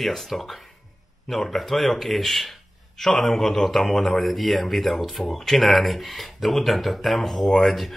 Sziasztok! Norbert vagyok, és soha nem gondoltam volna, hogy egy ilyen videót fogok csinálni, de úgy döntöttem, hogy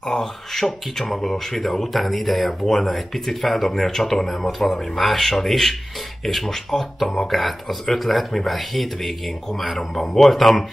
a sok kicsomagolós videó után ideje volna egy picit feldobni a csatornámat valami mással is, és most adta magát az ötlet, mivel hétvégén Komáromban voltam,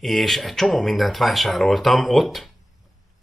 és egy csomó mindent vásároltam ott,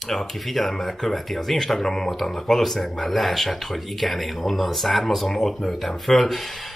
aki figyelemmel követi az Instagramomat, annak valószínűleg már leesett, hogy igen, én onnan származom, ott nőttem föl,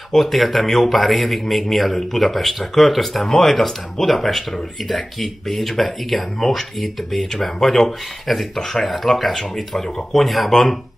ott éltem jó pár évig, még mielőtt Budapestre költöztem, majd aztán Budapestről ide ki Bécsbe, igen, most itt Bécsben vagyok, ez itt a saját lakásom, itt vagyok a konyhában,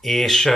és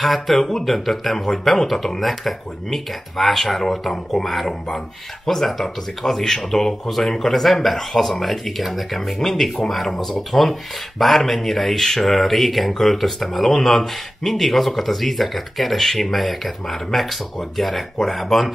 Hát úgy döntöttem, hogy bemutatom nektek, hogy miket vásároltam Komáromban. Hozzátartozik az is a dologhoz, hogy amikor az ember hazamegy, igen, nekem még mindig Komárom az otthon, bármennyire is régen költöztem el onnan, mindig azokat az ízeket keresi, melyeket már megszokott gyerekkorában,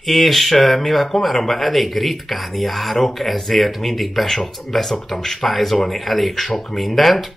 és mivel Komáromban elég ritkán járok, ezért mindig besok, beszoktam spájzolni elég sok mindent,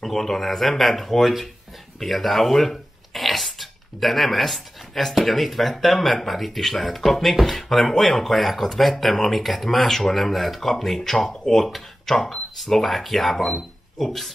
gondolná az ember, hogy például ezt, de nem ezt, ezt ugyan itt vettem, mert már itt is lehet kapni, hanem olyan kajákat vettem, amiket máshol nem lehet kapni, csak ott, csak Szlovákiában. Ups,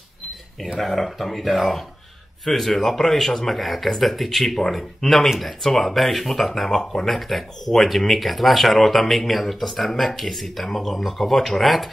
én ráraktam ide a főzőlapra, és az meg elkezdett itt csípolni. Na mindegy, szóval be is mutatnám akkor nektek, hogy miket vásároltam, még mielőtt aztán megkészítem magamnak a vacsorát,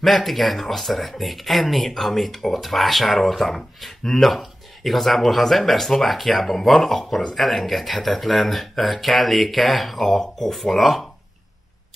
mert igen, azt szeretnék enni, amit ott vásároltam. Na, Igazából, ha az ember Szlovákiában van, akkor az elengedhetetlen eh, kelléke a kofola,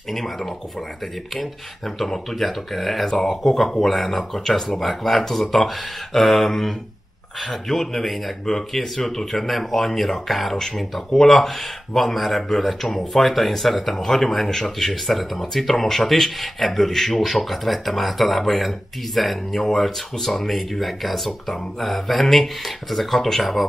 én imádom a kofolát egyébként, nem tudom, hogy tudjátok, ez a Coca-Cola-nak a csehszlovák változata. Um, hát gyógynövényekből készült, úgyhogy nem annyira káros, mint a kóla. Van már ebből egy csomó fajta, én szeretem a hagyományosat is, és szeretem a citromosat is. Ebből is jó sokat vettem, általában ilyen 18-24 üveggel szoktam eh, venni. Hát ezek hatosával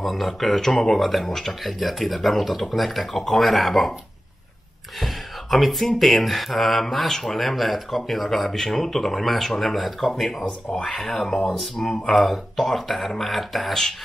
vannak eh, csomagolva, de most csak egyet ide bemutatok nektek a kamerába. Amit szintén máshol nem lehet kapni, legalábbis én úgy tudom, hogy máshol nem lehet kapni, az a Hellmann's tartármártás.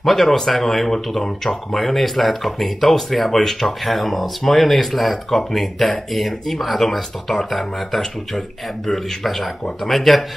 Magyarországon, ha jól tudom, csak majonéz lehet kapni, itt Ausztriában is csak Hellmann's majonéz lehet kapni, de én imádom ezt a tartármártást, úgyhogy ebből is bezsákoltam egyet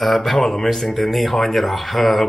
bevallom őszintén, néha annyira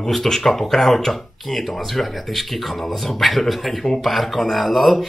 gusztus kapok rá, hogy csak kinyitom az üveget és kikanalazok belőle jó pár kanállal,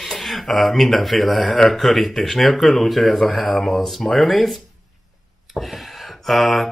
mindenféle körítés nélkül, úgyhogy ez a Hellmann's majonéz.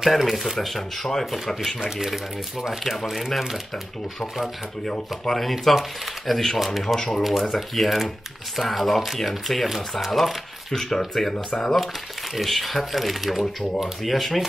Természetesen sajtokat is megéri venni Szlovákiában, én nem vettem túl sokat, hát ugye ott a parenica, ez is valami hasonló, ezek ilyen szálak, ilyen cérnaszálak, füstölt cérnaszálak, és hát elég olcsó az ilyesmi.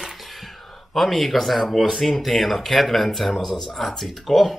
Ami igazából szintén a kedvencem az az acitko.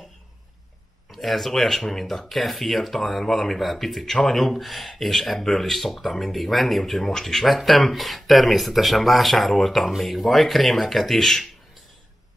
Ez olyasmi, mint a kefir, talán valamivel picit savanyúbb, és ebből is szoktam mindig venni, úgyhogy most is vettem. Természetesen vásároltam még vajkrémeket is,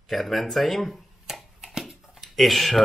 kedvenceim. És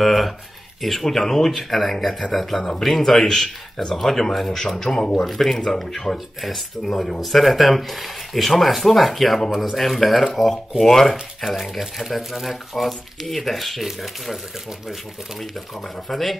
és ugyanúgy elengedhetetlen a brinza is, ez a hagyományosan csomagolt brinza, úgyhogy ezt nagyon szeretem. És ha már Szlovákiában van az ember, akkor elengedhetetlenek az édességek. Ezeket most be is mutatom így a kamera felé.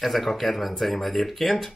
Ezek a kedvenceim egyébként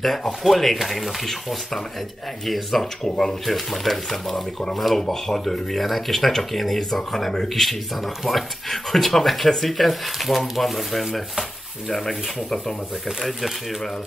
de a kollégáimnak is hoztam egy egész zacskóval, úgyhogy ezt majd beviszem valamikor a melóba, ha örüljenek, és ne csak én hízzak, hanem ők is hízzanak majd, hogyha megeszik ezt. Van, vannak benne, mindjárt meg is mutatom ezeket egyesével.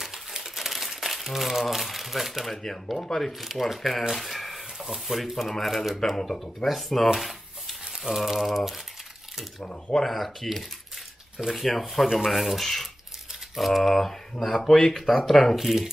Ah, vettem egy ilyen bombari cukorkát, akkor itt van a már előbb bemutatott Veszna, ah, itt van a Horáki, ezek ilyen hagyományos a nápoik, Tatranki,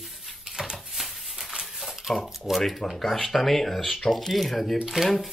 akkor itt van Kastani, ez csoki egyébként,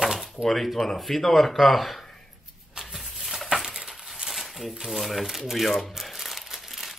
akkor itt van a Fidorka, itt van egy újabb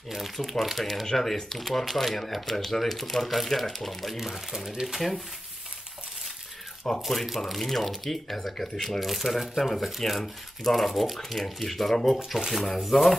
ilyen cukorka, ilyen zselés cukorka, ilyen epres zselés cukorka, gyerekkoromban imádtam egyébként. Akkor itt van a minyonki, ezeket is nagyon szerettem, ezek ilyen darabok, ilyen kis darabok, csokimázzal.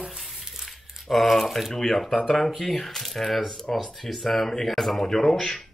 A, egy újabb Tatranki, ez azt hiszem, igen, ez a magyaros.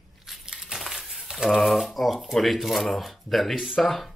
A, akkor itt van a Delissa,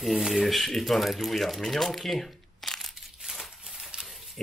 és itt van egy újabb minyonki,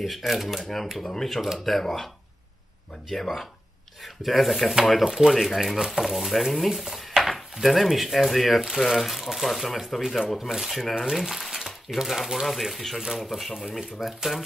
és ez meg nem tudom micsoda, Deva, vagy Deva. Úgyhogy ezeket majd a kollégáimnak fogom bevinni, de nem is ezért akartam ezt a videót megcsinálni, igazából azért is, hogy bemutassam, hogy mit vettem,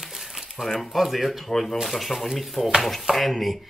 hanem azért, hogy bemutassam, hogy mit fogok most enni.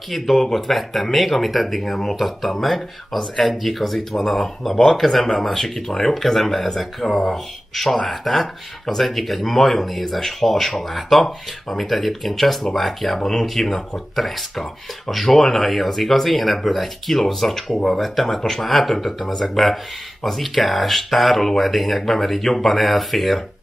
Két dolgot vettem még, amit eddig nem mutattam meg. Az egyik az itt van a, a bal kezemben, a másik itt van a jobb kezemben, ezek a saláták. Az egyik egy majonézes halsaláta, amit egyébként Csehszlovákiában úgy hívnak, hogy treska. A zsolnai az igazi, én ebből egy kiló zacskóval vettem, mert most már átöntöttem ezekbe az ikás tárolóedényekbe, mert így jobban elfér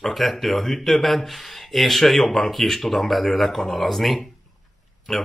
a kettő a hűtőben, és jobban ki is tudom belőle kanalazni,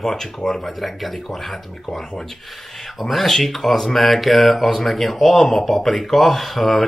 vacsikor vagy reggelikor, hát mikor, hogy. A másik az meg, az meg ilyen almapaprika,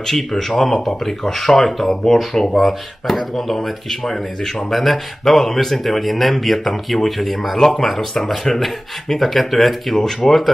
csípős almapaprika sajtal, borsóval, meg hát gondolom egy kis majonéz is van benne. Bevallom őszintén, hogy én nem bírtam ki úgy, hogy én már lakmároztam belőle, mint a kettő egy kilós volt.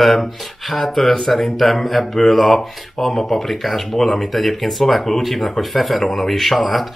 Hát szerintem ebből a almapaprikásból, amit egyébként szlovákul úgy hívnak, hogy feferonovi salát,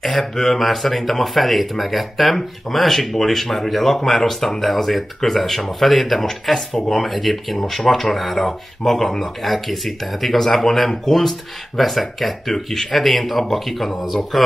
Ebből már szerintem a felét megettem, a másikból is már ugye lakmároztam, de azért közel sem a felét, de most ezt fogom egyébként most vacsorára magamnak elkészíteni. Hát igazából nem kunst, veszek kettő kis edényt, abba kikanalzok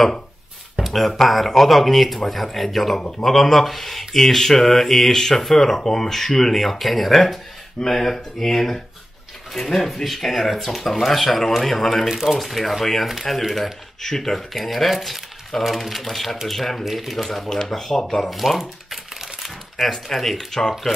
pár adagnyit, vagy hát egy adagot magamnak, és, és fölrakom sülni a kenyeret, mert én én nem friss kenyeret szoktam vásárolni, hanem itt Ausztriában ilyen előre sütött kenyeret, vagy hát a zsemlét igazából ebbe 6 darab van. Ezt elég csak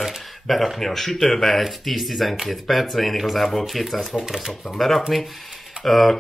berakni a sütőbe egy 10-12 percre, én igazából 200 fokra szoktam berakni.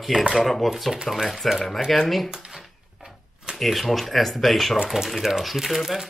Két darabot szoktam egyszerre megenni, és most ezt be is rakom ide a sütőbe.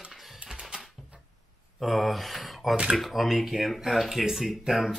Addig, amíg én elkészítem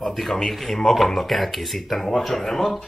addig, amíg én magamnak elkészítem a vacsorámat.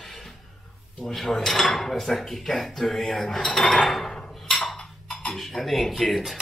Úgyhogy veszek ki kettő ilyen kis edénkét,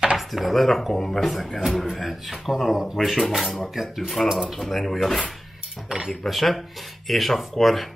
ezt ide lerakom, veszek elő egy kanalat, vagyis jobban mondva kettő kanalat, hogy ne nyúljak egyikbe se, és akkor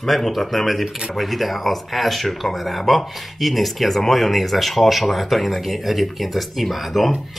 megmutatnám egyébként, vagy ide az első kamerába. Így néz ki ez a majonézes halsaláta, én egyébként ezt imádom.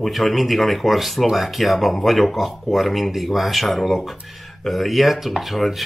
Úgyhogy mindig, amikor Szlovákiában vagyok, akkor mindig vásárolok ilyet, úgyhogy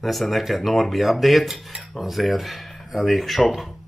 nesze neked Norbi update, azért elég sok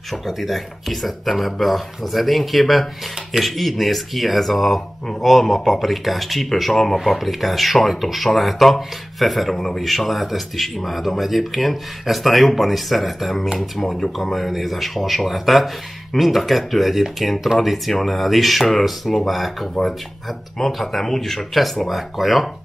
sokat ide kiszedtem ebbe az edénkébe, és így néz ki ez a almapaprikás, csípős almapaprikás sajtos saláta, feferonovi salát, ezt is imádom egyébként. Ezt talán jobban is szeretem, mint mondjuk a majonézes halsalátát. Mind a kettő egyébként tradicionális szlovák, vagy hát mondhatnám úgy is, hogy csehszlovák kaja,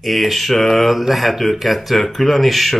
és lehet őket külön is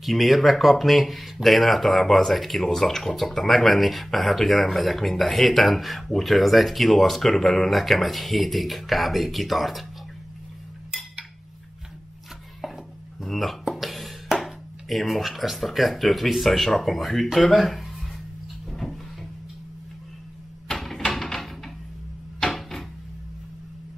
kimérve kapni, de én általában az egy kiló zacskót szoktam megvenni, mert hát ugye nem megyek minden héten, úgyhogy az egy kiló az körülbelül nekem egy hétig kb. kitart. Na, én most ezt a kettőt vissza is rakom a hűtőbe.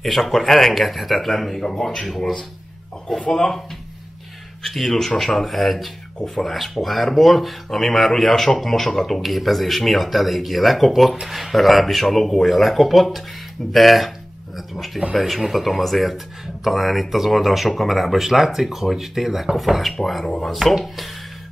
És akkor elengedhetetlen még a vacsihoz a kofola, stílusosan egy kofolás pohárból, ami már ugye a sok mosogatógépezés miatt eléggé lekopott, legalábbis a logója lekopott, de hát most így be is mutatom azért, talán itt az oldalsó kamerában is látszik, hogy tényleg kofolás pohárról van szó.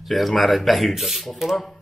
Úgyhogy ez már egy behűtött kofola,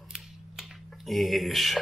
és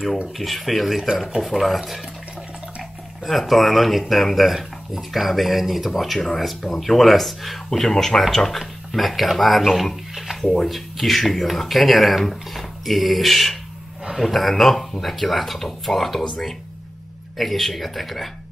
jó kis fél liter kofolát, hát talán annyit nem, de így kávé ennyit vacsira, ez pont jó lesz. Úgyhogy most már csak meg kell várnom, hogy kisüljön a kenyerem, és utána neki láthatok falatozni. Egészségetekre!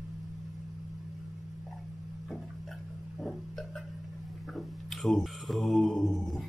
Uh, uh,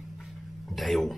de jó.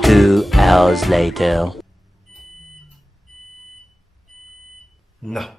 Two hours later. Na,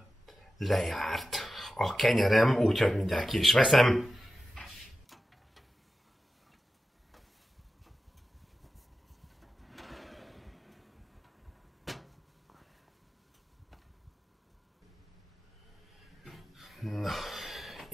lejárt a kenyerem, úgyhogy mindjárt ki is veszem.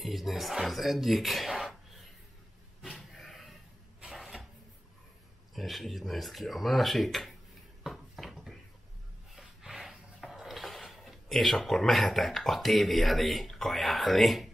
Így néz ki az egyik. És így néz ki a másik. És akkor mehetek a tévé elé kajálni.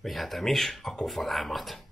Vihetem is a kofalámat.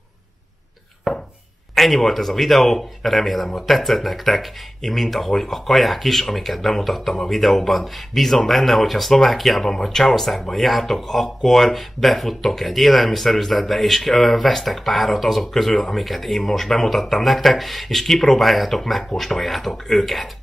Ennyi volt ez a videó, remélem, hogy tetszett nektek. Én, mint ahogy a kaják is, amiket bemutattam a videóban, bízom benne, hogyha Szlovákiában vagy Csehországban jártok, akkor befuttok egy élelmiszerüzletbe, és vesztek párat azok közül, amiket én most bemutattam nektek, és kipróbáljátok, megkóstoljátok őket.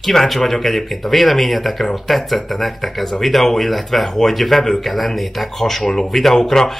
Kíváncsi vagyok egyébként a véleményetekre, hogy tetszette nektek ez a videó, illetve hogy vevőke lennétek hasonló videókra.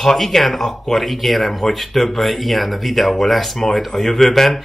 Ha igen, akkor ígérem, hogy több ilyen videó lesz majd a jövőben,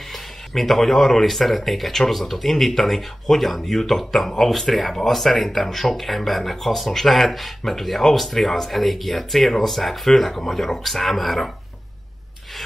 mint ahogy arról is szeretnék egy sorozatot indítani, hogyan jutottam Ausztriába. Azt szerintem sok embernek hasznos lehet, mert ugye Ausztria az eléggé célország, főleg a magyarok számára.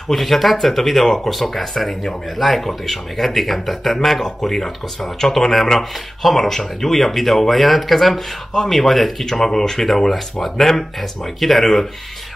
Úgyhogy ha tetszett a videó, akkor szokás szerint nyomj egy lájkot, és ha még eddig nem tetted meg, akkor iratkozz fel a csatornámra. Hamarosan egy újabb videóval jelentkezem, ami vagy egy kicsomagolós videó lesz, vagy nem, ez majd kiderül.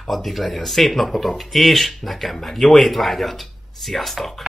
Addig legyen szép napotok, és nekem meg jó étvágyat! Sziasztok!